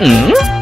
嗯。